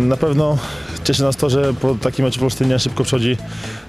Na pewno cieszy nas to, że po takim meczu w Olsztynie szybko przychodzi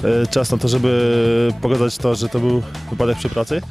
yy, czas na to, żeby pokazać to, że to był wypadek przy pracy.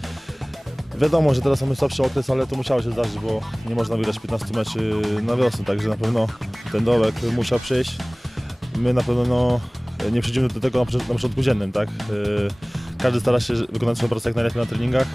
Wiadomo, że teraz mamy słabszy okres, ale to musiało się zdarzyć, bo nie można wygrać 15 meczy na wiosnę, także na pewno ten dołek musiał przyjść. My na pewno no, nie przyjdziemy do tego na, początku- na początku dziennym, tak? Yy, Każdy stara się wykonać swoją pracę jak najlepiej na treningach.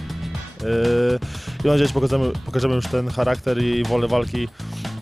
Yy, I mam nadzieję, że pokażemy, pokażemy już ten charakter i wolę walki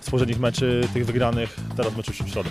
z poprzednich meczy, tych wygranych, teraz meczu w środę.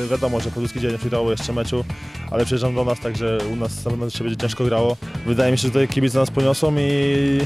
Yy, Wiadomo, że Podolski dzień nie jeszcze meczu, ale przyjeżdżam do nas, także u nas na pewno się będzie ciężko grało. Wydaje mi się, że tutaj kibice nas poniosą i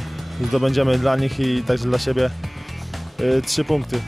zdobędziemy dla nich i także dla siebie yy, trzy punkty.